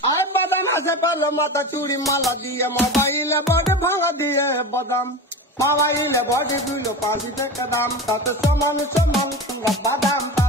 आय बदना से पहले माता चूड़ी माला दिए, मोबाइल बॉडी भांगा दिए बदाम। मोबाइल बॉडी बिलो पाँच दाम तत् समान समान बादाम।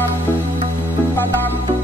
ba dam ba dam